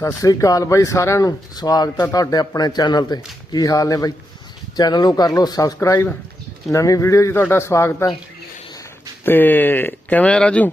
ਸਤਿ ਸ੍ਰੀ ਅਕਾਲ ਬਾਈ ਸਾਰਿਆਂ ਨੂੰ। ਸਵਾਗਤ ਹੈ ਤੁਹਾਡੇ ਆਪਣੇ ਚੈਨਲ ਤੇ। ਕੀ ਹਾਲ ਨੇ ਬਾਈ? ਚੈਨਲ ਨੂੰ ਕਰ ਲਓ ਸਬਸਕ੍ਰਾਈਬ। ਨਵੀਂ ਵੀਡੀਓ 'ਚ ਤੁਹਾਡਾ ਸਵਾਗਤ ਹੈ। ਤੇ ਕਿਵੇਂ ਆ ਰਾਜੂ?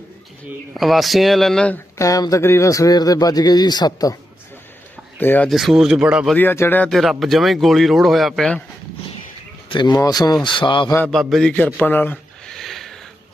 ਆਵਾਸੀਆਂ ਲੈਣਾ। ਟਾਈਮ ਤਕਰੀਬਨ ਸਵੇਰ ਦੇ ਵੱਜ ਗਏ ਜੀ 7 ਤੇ ਅੱਜ ਸੂਰਜ ਬੜਾ ਵਧੀਆ ਚੜਿਆ ਤੇ ਰੱਬ ਜਮੇ ਗੋਲੀ ਰੋੜ ਹੋਇਆ ਪਿਆ। ਤੇ ਮੌਸਮ ਸਾਫ਼ ਹੈ ਬਾਬੇ ਦੀ ਕਿਰਪਾ ਨਾਲ।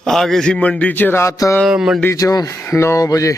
ਆ ਗਏ ਸੀ ਮੰਡੀ 'ਚ, ਰਾਤ ਮੰਡੀ 'ਚੋਂ 9 ਵਜੇ।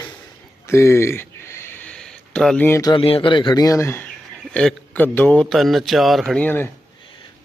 ਤੇ ਟਰਾਲੀਆਂ ਟਰਾਲੀਆਂ ਘਰੇ ਖੜੀਆਂ ਨੇ। 1 2 3 4 ਖੜੀਆਂ ਨੇ।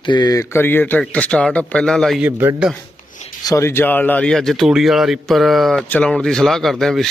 ਤੇ ਕਰੀਏ ਟਰੈਕਟਰ ਸਟਾਰਟ, ਪਹਿਲਾਂ ਲਾਈਏ ਬੈੱਡ। ਸੌਰੀ ਜਾਲ ਲਾ ਰਹੀ ਅੱਜ ਤੂੜੀ ਵਾਲਾ ਰੀਪਰ ਚਲਾਉਣ ਦੀ ਸਲਾਹ ਕਰਦੇ ਆਂ ਵੀ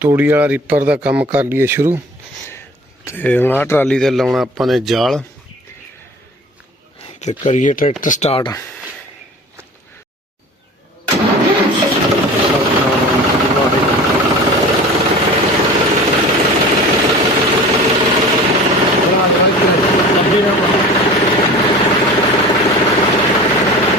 ਤੂੜੀ ਵਾਲਾ ਰੀਪਰ ਦਾ ਕੰਮ ਕਰ ਲਈਏ ਸ਼ੁਰੂ। ਤੇ ਹੁਣ ਆਹ ਟਰਾਲੀ ਤੇ ਲਾਉਣਾ ਆਪਾਂ ਨੇ ਜਾਲ। ਤੇ ਕਰੀਏ ਟਰੈਕਟਰ ਸਟਾਰਟ।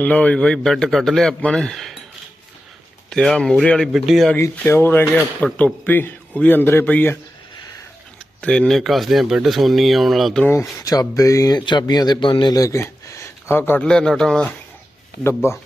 ਲਓ ਜੀ ਬਈ ਬੈੱਡ ਕੱਢ ਲਿਆ ਆਪਾਂ ਨੇ। ਤੇ ਆ ਮੂਰੇ ਵਾਲੀ ਬਿੱਡੀ ਆ ਗਈ ਤੇ ਉਹ ਰਹਿ ਗਿਆ ਉੱਪਰ ਟੋਪੀ, ਉਹ ਵੀ ਅੰਦਰੇ ਪਈ ਆ। ਤੇ ਇੰਨੇ ਕੱਸਦੇ ਆ ਬੈੱਡ ਸੋਨੀ ਆਉਣ ਵਾਲਾ ਉਧਰੋਂ, ਚਾਬੇ ਚਾਬੀਆਂ ਦੇ ਪਾਨੇ ਲੈ ਕੇ। ਆਹ ਕੱਢ ਲਿਆ ਨਟਾਂ ਵਾਲਾ ਡੱਬਾ।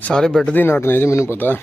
ਸਾਰੇ ਬੈੱਡ ਦੀ ਨਟ ਨੇ ਜੀ, ਮੈਨੂੰ ਪਤਾ।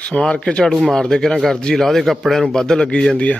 ਸਮਾਰ ਕੇ ਝਾੜੂ ਮਾਰਦੇ ਦੇ ਕਿਰਾਂ ਗਰਜੀ ਲਾ ਦੇ ਕੱਪੜਿਆਂ ਨੂੰ ਵੱਧ ਲੱਗੀ ਜਾਂਦੀ ਆ।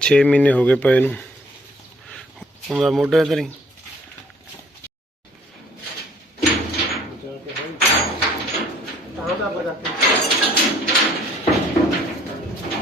6 ਮਹੀਨੇ ਹੋ ਗਏ ਪਏ ਨੂੰ। ਉਹਦਾ ਮੋਢੇ ਤੇ ਨਹੀਂ।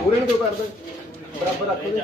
ਪੂਰੇ ਨੂੰ ਕਰ ਦੇ। ਬਰਾਬਰ ਰੱਖ ਦੇ।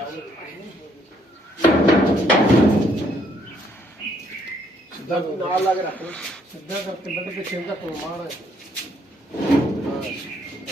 ਸਿੱਧਾ ਨਾਲ ਲਾ ਕੇ ਰੱਖ ਦੇ। ਸਿੱਧਾ ਕਰਕੇ ਬੱਟ ਪਿੱਛੇ ਦਾ ਕੋਲ ਮਾਰ। ਹੈ।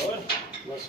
ਹੋਰ? ਬਸ।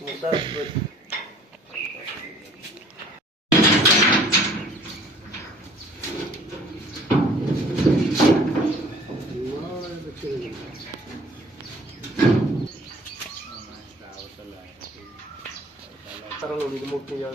ਮੁੱਦਾ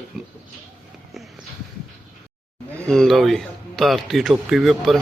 ਲਓ ਜੀ, ਧਰਤੀ ਟੋਪੀ ਵੀ ਉੱਪਰ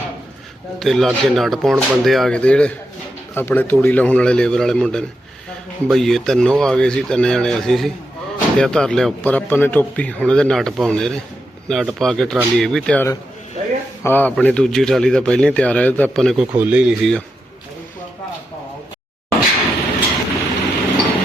ਤੇ ਲਾਗੇ ਨਟ ਪਾਉਣ ਬੰਦੇ ਆ ਗਏ ਤੇ ਜਿਹੜੇ ਆਪਣੇ ਤੂੜੀ ਲਾਉਣ ਵਾਲੇ ਲੇਬਰ ਵਾਲੇ ਮੁੰਡੇ ਨੇ। ਭਈਏ ਤਿੰਨੋਂ ਆ ਗਏ ਸੀ, ਤਿੰਨ ਜਣੇ ਅਸੀਂ ਸੀ ਤੇ ਆ ਧਰ ਲਿਆ ਉੱਪਰ ਆਪਾਂ ਨੇ ਟੋਪੀ, ਹੁਣ ਇਹਦੇ ਨਟ ਪਾਉਣੇ ਨੇ। ਨਟ ਪਾ ਕੇ ਟਰਾਲੀ ਇਹ ਵੀ ਤਿਆਰ ਆ। ਆਪਣੀ ਦੂਜੀ ਟਰਾਲੀ ਦਾ ਪਹਿਲਾਂ ਹੀ ਤਿਆਰ ਹੈ ਤਾਂ ਆਪਾਂ ਨੇ ਕੋਈ ਖੋਲਿਆ ਹੀ ਨਹੀਂ ਸੀਗਾ।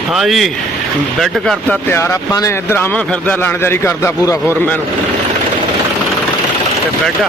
ਹਾਂ ਜੀ। ਬੈੱਡ ਕਰਤਾ, ਤਿਆਰ। ਆਪਾਂ ਨੇ ਇੱਧਰ ਆਮਨ ਫਿਰਦਾ, ਲਾਣੇਦਾਰੀ ਕਰਦਾ ਪੂਰਾ ਫੋਰਮੈਨ ਤੇ ਬੈੱਡ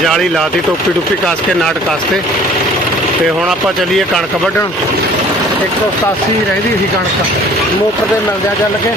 ਜਾਲੀ ਲਾਤੀ ਟੋਪੀ ਟੁੱਪੀ ਕੱਸ ਕੇ, ਨਾਟ ਕੱਸਤੇ। ਤੇ ਹੁਣ ਆਪਾਂ ਚੱਲੀਏ ਕਣਕ ਵੱਢਣ। 187 ਰਹਿੰਦੀ ਸੀ ਕਣਕ। ਮੋਟਰ ਤੇ ਮਿਲਦੇ ਆ ਚੱਲ ਕੇ।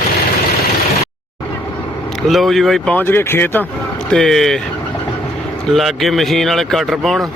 ਲਓ ਜੀ ਬਾਈ, ਪਹੁੰਚ ਗਏ ਖੇਤ। ਤੇ ਲਾਗੇ ਮਸ਼ੀਨ ਵਾਲੇ ਕਟਰ ਪਾਉਣ।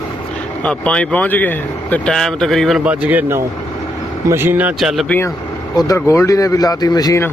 ਆਪਾਂ ਹੀ ਪਹੁੰਚ ਗਏ। ਤੇ ਟਾਈਮ ਤਕਰੀਬਨ ਵੱਜ ਗਏ 9 ਮਸ਼ੀਨਾਂ ਚੱਲ ਪਈਆਂ। ਉਧਰ ਗੋਲਡੀ ਨੇ ਵੀ ਲਾਤੀ ਮਸ਼ੀਨ।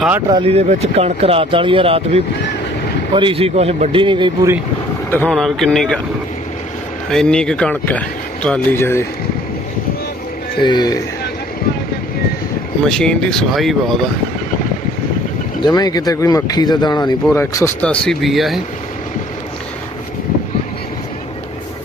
ਆਹ ਟਰਾਲੀ ਦੇ ਵਿੱਚ ਕਣਕ ਰਾਤ ਵਾਲੀ ਆ ਰਾਤ ਵੀ ਭਰੀ ਸੀ ਕੁਛ ਵੱਡੀ ਨਹੀਂ ਗਈ ਪੂਰੀ। ਦਿਖਾਉਣਾ ਵੀ ਕਿੰਨੀ ਕ ਇੰਨੀ ਕੁ ਕਣਕ ਹੈ ਟਰਾਲੀ ਹਜੇ। ਤੇ ਮਸ਼ੀਨ ਦੀ ਸਫ਼ਾਈ ਬਹੁਤ ਆ। ਜਮੇ ਕਿਤੇ ਕੋਈ ਮੱਖੀ ਦਾ ਦਾਣਾ ਨਹੀਂ ਪੂਰਾ 187 ਬੀ ਆ ਇਹ।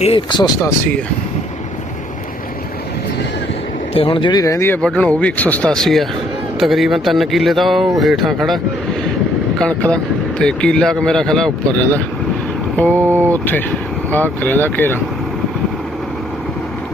ਇਹ 187 ਹੈ ਤੇ ਹੁਣ ਜਿਹੜੀ ਰਹਿੰਦੀ ਹੈ ਵੱਢਣ, ਉਹ ਵੀ 187 ਆ। ਤਕਰੀਬਨ 3 ਕਿੱਲੇ ਦਾ ਉਹ ਹੇਠਾਂ ਖੜਾ, ਕਣਕ ਦਾ, ਤੇ ਕਿੱਲਾ ਕ ਮੇਰਾ ਖਲਾ ਉੱਪਰ ਰਹਿੰਦਾ। ਉਹ ਉੱਥੇ, ਆਹ ਰਹਿੰਦਾ ਘੇਰਾ।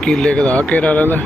ਕਿੱਲੇ ਕੁ ਦਾ ਆਹ ਘੇਰਾ ਰਹਿੰਦਾ।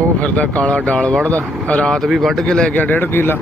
ਉਹ ਫਿਰਦਾ ਕਾਲਾ ਡਾਲ ਵੜਦਾ ਰਾਤ ਵੀ ਵੱਢ ਕੇ ਲੈ ਗਿਆ ਡੇਢ ਕਿੱਲਾ।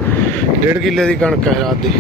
ਡੇਢ ਕਿੱਲੇ ਦੀ ਕਣਕ ਹੈ ਰਾਤ ਦੀ।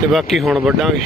ਤੇ ਬਾਕੀ ਹੁਣ ਵੱਢਾਂਗੇ।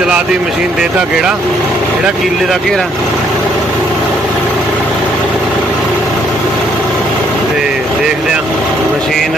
ਚਲਾਤੀ ਮਸ਼ੀਨ ਦੇਤਾ ਗੇੜਾ, ਜਿਹੜਾ ਕੀਲੇ ਦਾ ਘੇਰਾ। ਤੇ ਦੇਖਦੇ ਆ ਮਸ਼ੀਨ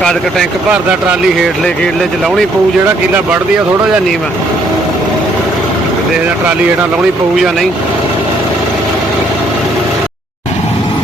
ਕਦ ਕ ਟੈਂਕ ਭਰਦਾ ਟਰਾਲੀ ਹੇਠਲੇ ਖੇਡਲੇ ਚ ਲਾਉਣੀ ਪਊ, ਜਿਹੜਾ ਕੀਲਾ ਵੱਢਦੀ ਆ ਥੋੜਾ ਜਿਹਾ ਨੀਵਾ ਤੇ ਦੇਖਦੇ ਆ ਟਰਾਲੀ ਹੇਠਾਂ ਲਾਉਣੀ ਪਊ ਜਾਂ ਨਹੀਂ।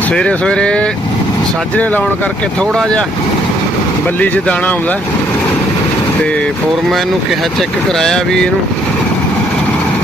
ਸਵੇਰੇ ਸਵੇਰੇ ਸਾਜਰੇ ਲਾਉਣ ਕਰਕੇ ਥੋੜਾ ਜਿਹਾ ਬੱਲੀ 'ਚ ਦਾਣਾ ਆਉਂਦਾ। ਤੇ ਫੋਰਮੈਨ ਨੂੰ ਕਿਹਾ ਚੈੱਕ ਕਰਾਇਆ ਵੀ ਇਹਨੂੰ।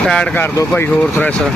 ਟਾਇਟ ਕਰ ਦਿਓ ਭਾਈ, ਹੋਰ ਥ੍ਰੈਸ਼ਰ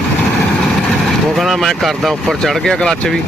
ਉਹ ਕਹਿੰਦਾ, ਮੈਂ ਕਰਦਾ, ਉੱਪਰ ਚੜ ਗਿਆ ਕਲੱਚ ਵੀ।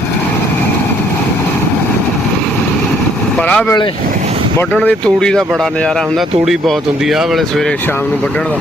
ਪਰ ਆਹ ਵੇਲੇ ਵੱਢਣ ਦੀ ਤੂੜੀ ਦਾ ਬੜਾ ਨਜ਼ਾਰਾ ਹੁੰਦਾ, ਤੂੜੀ ਬਹੁਤ ਹੁੰਦੀ ਆ, ਆਹ ਵੇਲੇ ਸਵੇਰੇ ਸ਼ਾਮ ਨੂੰ ਵੱਢਣ ਦਾ।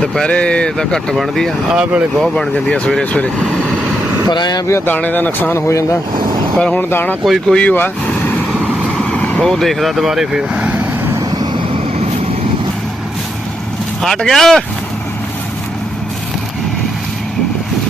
ਦੁਪਹਿਰੇ ਤਾਂ ਘੱਟ ਬਣਦੀ ਆ, ਆਹ ਵੇਲੇ ਬਹੁਤ ਬਣ ਜਾਂਦੀ ਆ ਸਵੇਰੇ ਸਵੇਰੇ। ਪਰ ਆਇਆ ਵੀ ਆ ਦਾਣੇ ਦਾ ਨੁਕਸਾਨ ਹੋ ਜਾਂਦਾ। ਪਰ ਹੁਣ ਦਾਣਾ ਕੋਈ ਕੋਈ ਓ ਆ ਉਹ ਦੇਖਦਾ ਦੁਬਾਰੇ ਫਿਰ। ਹਟ ਗਿਆ।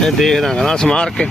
ਇਹ ਦੇਖਦਾ ਕਹਿੰਦਾ ਸਮਾਰ ਕੇ।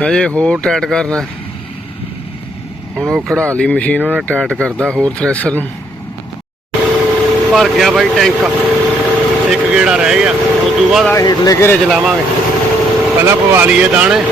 ਹਜੇ ਹੋਰ ਟਾਈਟ ਕਰਨਾ। ਹੁਣ ਉਹ ਖੜਾ ਲਈ ਮਸ਼ੀਨ, ਉਹਨਾਂ ਟਾਈਟ ਕਰਦਾ ਹੋਰ ਥ੍ਰੈਸ਼ਰ ਨੂੰ। ਭਰ ਗਿਆ ਬਾਈ ਟੈਂਕ। ਇੱਕ ਗੇੜਾ ਰਹਿ ਗਿਆ। ਉਸ ਤੋਂ ਬਾਅਦ ਆ ਹੇਠਲੇ ਘੇਰੇ ਚਲਾਵਾਂਗੇ ਪਹਿਲਾਂ ਪਵਾ ਲਈਏ ਦਾਣੇ।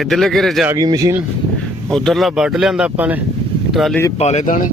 ਇਧਰਲੇ ਘੇਰੇ 'ਚ ਆ ਗਈ ਮਸ਼ੀਨ। ਉਧਰਲਾ ਵੱਢ ਲਿਆਂਦਾ ਆਪਾਂ ਨੇ। ਟਰਾਲੀ 'ਚ ਪਾ ਲਏ ਦਾਣੇ।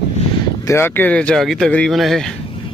ਤੇ ਆ ਘੇਰੇ 'ਚ ਆ ਗਈ ਤਕਰੀਬਨ ਇਹ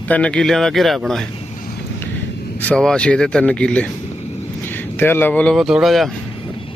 3 ਕਿੱਲਿਆਂ ਦਾ ਘੇਰਾ ਆਪਣਾ ਇਹ। ਸਵਾ ਛੇ ਦੇ 3 ਕਿੱਲੇ। ਤੇ ਆ ਲਵੋ ਲਵੋ ਥੋੜਾ ਜਿਹਾ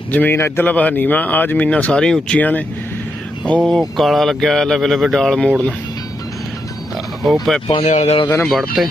ਜ਼ਮੀਨ ਇਧਰਲਾ ਪਾਸਾ ਨੀਵਾ ਆ ਜ਼ਮੀਨਾਂ ਸਾਰੀਆਂ ਉੱਚੀਆਂ ਨੇ। ਉਹ ਕਾਲਾ ਲੱਗਿਆ ਲਵੇ ਲਵੇ ਡਾਲ ਮੋੜਨ। ਉਹ ਪੈਪਾਂ ਦੇ ਆਲੇ ਦੁਆਲੇ ਨੇ ਵੜਤੇ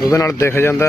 ਉਹਦੇ ਨਾਲ ਦਿਖ ਜਾਂਦਾ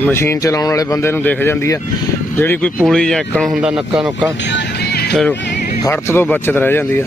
ਮਸ਼ੀਨ ਚਲਾਉਣ ਵਾਲੇ ਬੰਦੇ ਨੂੰ ਦਿਖ ਜਾਂਦੀ ਹੈ। ਜਿਹੜੀ ਕੋਈ ਪੂਲੀ ਜਾਂ ਇੱਕਣ ਹੁੰਦਾ ਨੱਕਾ ਨੁੱਕਾ ਫਿਰ ਖੜਤ ਤੋਂ ਬਚਤ ਰਹਿ ਜਾਂਦੀ ਆ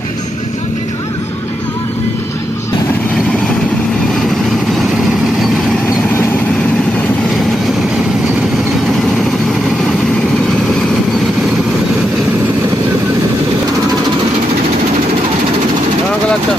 ਗਲਤ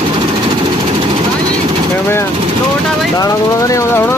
ਕਿਵੇਂ ਆ ਲੋਟ ਆ ਬਾਈ ਦਾਣਾ ਦੂਣਾ ਤਾਂ ਨਹੀਂ ਆਉਂਦਾ ਹੁਣ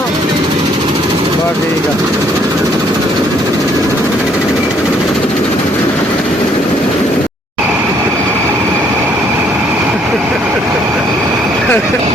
ਬਸ ਠੀਕ ਆ।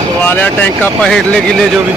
ਪਵਾ ਟੈਂਕ ਆਪਾਂ ਹੇਠਲੇ ਕਿੱਲੇ ਜੋ ਵੀ।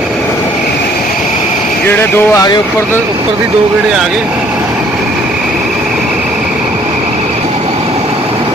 ਗੇੜੇ ਦੋ ਆ ਗਏ, ਉੱਪਰ ਦੇ ਉੱਪਰ ਦੀ ਦੋ ਗੇੜੇ ਆ ਗਏ।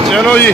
ਚਲੋ ਜੀ।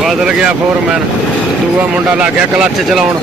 ਬਦਲ ਗਿਆ ਫੋਰਮੈਨ ਦੂਆ ਮੁੰਡਾ ਲੱਗ ਗਿਆ ਕਲੱਚ ਚਲਾਉਣ।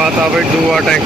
ਆਤਾ ਬਈ ਦੂਆ ਟੈਂਕ।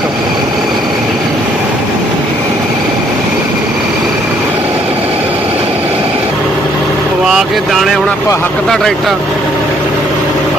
ਪਵਾ ਕੇ ਦਾਣੇ ਹੁਣ ਆਪਾਂ ਹੱਕ ਦਾ ਟਰੈਕਟਰ।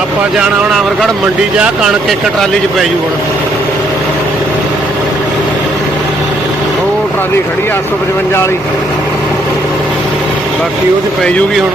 ਆਪਾਂ ਜਾਣਾ ਹੁਣ ਅਮਰਗੜ੍ਹ ਮੰਡੀ ਜਾ, ਕਣਕ ਇੱਕ ਟਰਾਲੀ 'ਚ ਪੈ ਜੂ ਹੁਣ ਉਹ ਟਰਾਲੀ ਖੜੀ ਆ 855 ਵਾਲੀ। ਬਾਕੀ ਉਹ 'ਚ ਪੈ ਜੂਗੀ ਹੁਣ।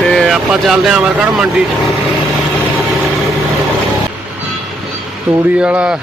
ਤੇ ਆਪਾਂ ਚੱਲਦੇ ਆਂ ਅਮਰਗੜ੍ਹ ਮੰਡੀ 'ਚ। ਤੂੜੀ ਵਾਲਾ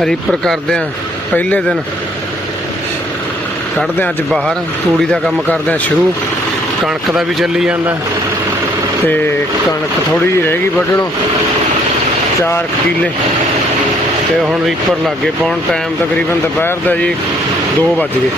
ਰੀਪਰ ਕਰਦੇ ਆਂ ਪਹਿਲੇ ਦਿਨ। ਕੱਢਦੇ ਆਂ ਅੱਜ ਬਾਹਰ। ਤੂੜੀ ਦਾ ਕੰਮ ਕਰਦੇ ਆਂ ਸ਼ੁਰੂ। ਕਣਕ ਦਾ ਵੀ ਚੱਲੀ ਜਾਂਦਾ। ਤੇ ਕਣਕ ਥੋੜੀ ਜਿਹੀ ਰਹਿ ਗਈ ਵੱਢਣੋਂ। 4 ਕਿੱਲੇ। ਤੇ ਹੁਣ ਰੀਪਰ ਲੱਗੇ ਪਾਉਣ ਟਾਈਮ ਤਕਰੀਬਨ ਦੁਪਹਿਰ ਦਾ ਜੀ 2 ਵੱਜ ਗਏ।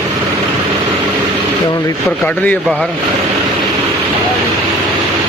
ਤੇ ਹੁਣ ਰੀਪਰ ਕੱਢ ਲਈਏ ਬਾਹਰ।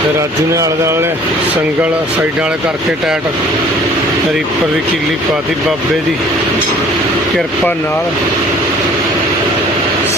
ਤੇ ਰਾਜੂ ਨੇ ਆਲੇ ਦੁਆਲੇ ਸੰਗਲ ਸਾਈਡਾਂ ਵਾਲੇ ਕਰਕੇ ਟਾਇਟ ਰੀਪਰ ਦੀ ਕਿੱਲੀ ਪਾਤੀ ਬਾਬੇ ਦੀ। ਕਿਰਪਾ ਨਾਲ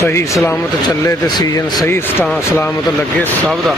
ਸਹੀ ਸਲਾਮਤ ਚੱਲੇ ਤੇ ਸੀਜ਼ਨ ਸਹੀ ਸਤਾ- ਸਲਾਮਤ ਲੱਗੇ ਸਭ ਦਾ।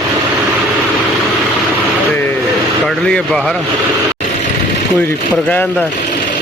ਤੇ ਕੱਢ ਲਈਏ ਬਾਹਰ। ਕੋਈ ਰੀਪਰ ਕਹਿੰਦਾ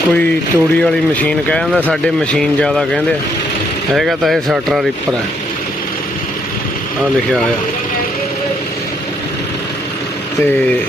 ਕੋਈ ਤੂੜੀ ਵਾਲੀ ਮਸ਼ੀਨ ਕਹਿੰਦਾ ਸਾਡੇ ਮਸ਼ੀਨ ਜ਼ਿਆਦਾ ਕਹਿੰਦੇ ਹੈਗਾ ਤਾਂ ਇਹ ਸਟਰਾ ਰੀਪਰ ਹੈ। ਆ ਲਿਖਿਆ ਹੋਇਆ। ਤੇ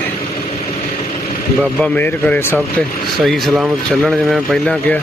ਬਾਬਾ ਮਿਹਰ ਕਰੇ ਸਭ ਤੇ, ਸਹੀ ਸਲਾਮਤ ਚੱਲਣ ਜਿਵੇਂ ਪਹਿਲਾਂ ਕਿਹਾ।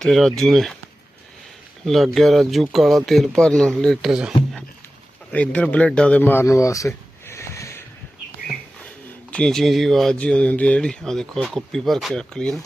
ਤੇ ਰਾਜੂ ਨੇ ਲੱਗ ਗਿਆ ਰਾਜੂ ਕਾਲਾ ਤੇਲ ਭਰਨਾ ਲੀਟਰ ਚ। ਇੱਧਰ ਬਲੇਡਾਂ ਦੇ ਮਾਰਨ ਵਾਸਤੇ। ਚੀਂ ਚੀ ਜੀ ਆਵਾਜ਼ ਜੀ ਆਉਂਦੀ ਹੁੰਦੀ ਹੈ ਜਿਹੜੀ। ਆ ਦੇਖੋ, ਆਹ ਕੁੱਪੀ ਭਰ ਕੇ ਰੱਖ ਲਈ ਨਾ।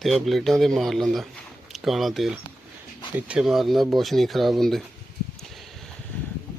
ਤੇ ਆ ਬਲੇਡਾਂ ਦੇ ਮਾਰ ਲੈਂਦਾ, ਕਾਲਾ ਤੇਲ। ਇੱਥੇ ਮਾਰਨਾ ਬੁਸ਼ ਨਹੀਂ ਖਰਾਬ ਹੁੰਦੇ।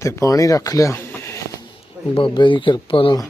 ਤੇ ਪਾਣੀ ਰੱਖ ਲਿਆ। ਬਾਬੇ ਦੀ ਕਿਰਪਾ ਨਾਲ।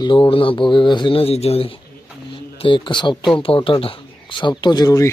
ਲੋੜ ਨਾ ਪਵੇ ਵੈਸੇ ਇਹਨਾਂ ਚੀਜ਼ਾਂ ਦੀ। ਤੇ ਇੱਕ ਸਭ ਤੋਂ ਇੰਪੋਰਟੈਂਟ ਸਭ ਤੋਂ ਜ਼ਰੂਰੀ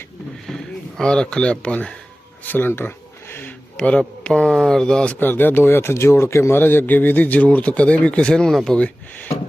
ਆ ਰੱਖ ਲਿਆ ਆਪਾਂ ਨੇ, ਸਿਲੰਡਰ। ਪਰ ਆਪਾਂ ਅਰਦਾਸ ਕਰਦੇ ਆ ਦੋ ਹੱਥ ਜੋੜ ਕੇ ਮਹਾਰਾਜ, ਅੱਗੇ ਵੀ ਇਹਦੀ ਜ਼ਰੂਰਤ ਕਦੇ ਵੀ ਕਿਸੇ ਨੂੰ ਨਾ ਪਵੇ।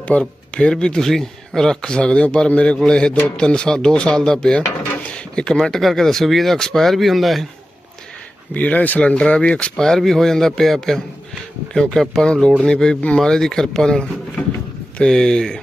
ਪਰ ਫਿਰ ਵੀ ਤੁਸੀਂ ਰੱਖ ਸਕਦੇ ਹੋ, ਪਰ ਮੇਰੇ ਕੋਲ ਇਹ 2-3 ਸਾਲ 2 ਸਾਲ ਦਾ ਪਿਆ। ਇਹ ਕਮੈਂਟ ਕਰਕੇ ਦੱਸੋ ਵੀ ਇਹਦਾ ਐਕਸਪਾਇਰ ਵੀ ਹੁੰਦਾ ਹੈ ਵੀ ਜਿਹੜਾ ਇਹ ਸਿਲੰਡਰ ਆ, ਵੀ ਐਕਸਪਾਇਰ ਵੀ ਹੋ ਜਾਂਦਾ ਪਿਆ ਪਿਆ, ਕਿਉਂਕਿ ਆਪਾਂ ਨੂੰ ਲੋੜ ਨਹੀਂ ਪਈ ਮਹਾਰਾਜ ਦੀ ਕਿਰਪਾ ਨਾਲ। ਤੇ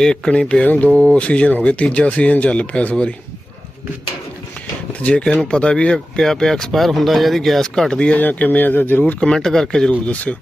ਇੱਕ ਨਹੀਂ ਪਿਆ ਨੂੰ ਦੋ ਸੀਜ਼ਨ ਹੋ ਗਏ, ਤੀਜਾ ਸੀਜ਼ਨ ਚੱਲ ਪਿਆ ਇਸ ਵਾਰੀ। ਤੇ ਜੇ ਕਿਸੇ ਨੂੰ ਪਤਾ ਵੀ ਇਹ ਪਿਆ ਪਿਆ ਐਕਸਪਾਇਰ ਹੁੰਦਾ ਜਾਂ ਇਹਦੀ ਗੈਸ ਘਟਦੀ ਹੈ ਜਾਂ ਕਿਵੇਂ ਆ, ਤਾਂ ਜਰੂਰ ਕਮੈਂਟ ਕਰਕੇ ਜਰੂਰ ਦੱਸਿਓ।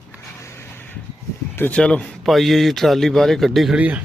ਤੇ ਚਲੋ ਪਾਈਏ ਜੀ ਟਰਾਲੀ ਬਾਹਰੇ ਕੱਢੀ ਖੜੀ ਆ।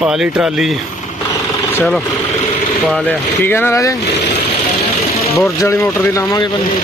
ਪਾ ਲਈ ਟਰਾਲੀ ਚਲੋ ਪਾ ਲਿਆ। ਕੀ ਕਹਿਣਾ ਰਾਜੇ? ਬੁਰਜ ਵਾਲੀ ਮੋਟਰ ਦੀ ਲਾਵਾਂਗੇ ਪਹਿਲੇ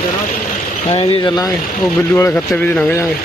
ਐਂ ਜੀ ਚੱਲਾਂਗੇ। ਉਹ ਬਿੱਲੂ ਵਾਲੇ ਖੱਤੇ ਵੀ ਦੀ ਲੰਘ ਜਾਾਂਗੇ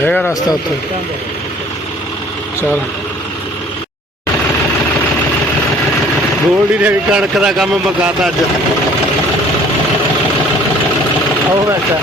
ਹੈਗਾ ਰਸਤਾ ਉੱਥੇ। ਚਲ। ਗੋਲਡੀ ਨੇ ਵੀ ਕਣਕ ਦਾ ਕੰਮ ਮੁਕਾਤਾ ਅੱਜ। ਉਹ ਬੈਠਾ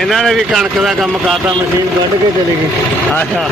ਇਹਨਾਂ ਨੇ ਵੀ ਕਣਕ ਦਾ ਕੰਮ ਮੁਕਾਤਾ ਮਸ਼ੀਨ ਕੱਢ ਕੇ ਚਲੀ ਗਈ। ਅੱਛਾ।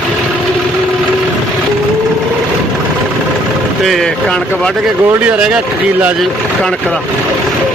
ਤੇ ਕਣਕ ਵੱਢ ਕੇ ਗੋਲਡੀ ਰਹਿ ਗਿਆ ਕਿੱਲਾ ਜੀ ਕਣਕ ਦਾ।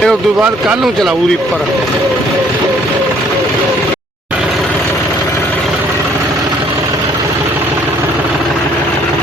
ਤੇ ਉਸ ਤੋਂ ਬਾਅਦ ਕੱਲ ਨੂੰ ਚਲਾਊ ਰੀਪਰ।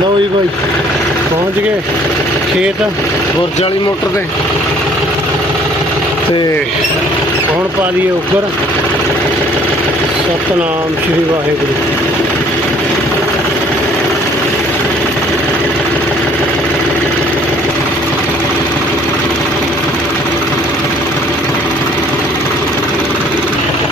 ਲਓ ਜੀ ਭਾਈ ਪਹੁੰਚ ਗਏ ਖੇਤ, ਬੁਰਜ ਵਾਲੀ ਮੋਟਰ ਤੇ। ਤੇ ਹੁਣ ਪਾ ਲਈਏ ਉੱਪਰ। ਸਤਨਾਮ ਸ਼੍ਰੀ ਵਾਹਿਗੁਰੂ।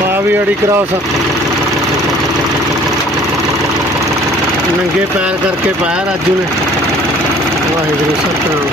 ਪਾ ਵੀ ਅੜੀ ਕਰਾਸ ਨੰਗੇ ਪੈਰ ਕਰਕੇ ਪਾਇਆ ਰਾਜੂ ਨੇ। ਵਾਹਿਗੁਰੂ ਸਤਨਾਮ।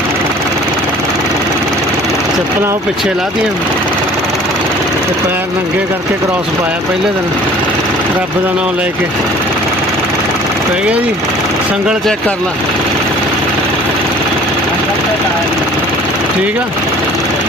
ਚੱਪਲਾਂ ਉਹ ਪਿੱਛੇ ਲਾਦੀਆਂ ਤੇ ਪੈਰ ਨੰਗੇ ਕਰਕੇ ਕ੍ਰਾਸ ਪਾਇਆ ਪਹਿਲੇ ਦਿਨ। ਰੱਬ ਦਾ ਨਾਮ ਲੈ ਕੇ। ਪੈ ਗਿਆ ਜੀ। ਸੰਗਲ ਚੈੱਕ ਕਰ ਲਾ। ਠੀਕ ਆ?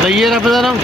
ਲਈਏ ਰੱਬ ਦਾ ਨਾਮ।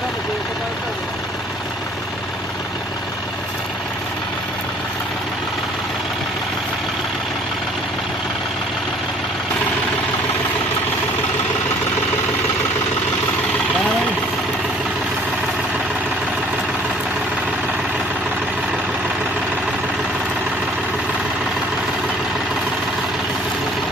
他们可以先帮你带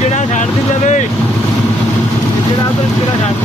ਜਿਹੜਾ ਛੱਡ ਦੀ ਲਵੇ ਜਿਹੜਾ ਉਧਰ ਜਿਹੜਾ ਛੱਡ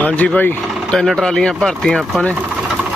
ਹਾਂਜੀ ਭਾਈ, ਤਿੰਨ ਟਰਾਲੀਆਂ ਭਰਤੀਆਂ ਆਪਾਂ ਨੇ।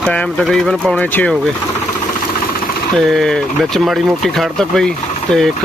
ਟਾਈਮ ਤਕਰੀਬਨ ਪੌਣੇ 6 ਹੋ ਗਏ। ਤੇ ਵਿੱਚ ਮਾੜੀ ਮੋਟੀ ਖੜਤ ਪਈ ਤੇ ਇੱਕ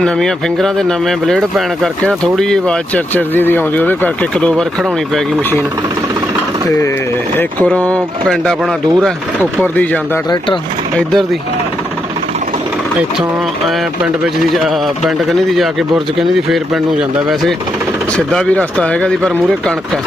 ਨਵੀਆਂ ਫਿੰਗਰਾਂ ਦੇ ਨਵੇਂ ਬਲੇਡ ਪੈਣ ਕਰਕੇ ਨਾ ਥੋੜੀ ਜਿਹੀ ਆਵਾਜ਼ ਚਰਚਰ ਦੀ ਦੀ ਆਉਂਦੀ, ਉਹਦੇ ਕਰਕੇ ਇੱਕ ਦੋ ਵਾਰ ਖੜਾਉਣੀ ਪੈ ਗਈ ਮਸ਼ੀਨ। ਤੇ ਇੱਕ ਉਰੋਂ ਪਿੰਡ ਆਪਣਾ ਦੂਰ ਹੈ, ਉੱਪਰ ਦੀ ਜਾਂਦਾ ਟਰੈਕਟਰ। ਇੱਧਰ ਦੀ। ਇੱਥੋਂ, ਐ ਪਿੰਡ ਵਿੱਚ ਦੀ ਜਾ- ਪਿੰਡ ਕੰਨੀ ਦੀ ਜਾ ਕੇ ਬੁਰਜ ਕੰਨੀ ਦੀ ਫੇਰ ਪਿੰਡ ਨੂੰ ਜਾਂਦਾ। ਵੈਸੇ ਸਿੱਧਾ ਵੀ ਰਸਤਾ ਹੈਗਾ ਦੀ ਪਰ ਮੂਰੇ ਕਣਕ ਹੈ।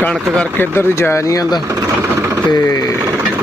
ਕਣਕ ਕਰਕੇ ਇੱਧਰ ਦੀ ਜਾਇਆ ਨਹੀਂ ਜਾਂਦਾ। ਤੇ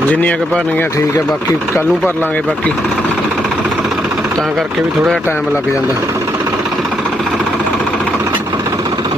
ਜਿੰਨੀਆਂ ਕਿ ਭਰਨੀਆਂ ਠੀਕ ਹੈ, ਬਾਕੀ ਕੱਲ ਨੂੰ ਭਰ ਲਾਂਗੇ ਬਾਕੀ। ਤਾਂ ਕਰਕੇ ਵੀ ਥੋੜਾ ਜਿਹਾ ਟਾਈਮ ਲੱਗ ਜਾਂਦਾ।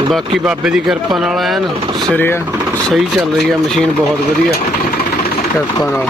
ਬਾਕੀ ਬਾਬੇ ਦੀ ਕਿਰਪਾ ਨਾਲ ਐਨ ਸਿਰੇ ਆ ਸਹੀ ਚੱਲ ਰਹੀ ਆ ਮਸ਼ੀਨ ਬਹੁਤ ਵਧੀਆ। ਕਿਰਪਾ ਨਾਲ।